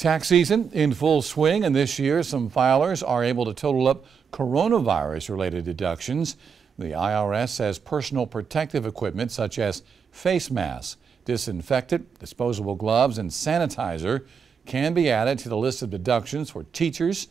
Tax season in full swing, and this year some filers are able to total up coronavirus related deductions. The IRS says personal protective equipment such as face masks, disinfectant, disposable gloves, and sanitizer can be added to the list of deductions for teachers.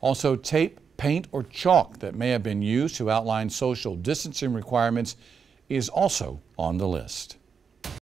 Also, tape, paint, or chalk that may have been used to outline social distancing requirements is also on the list.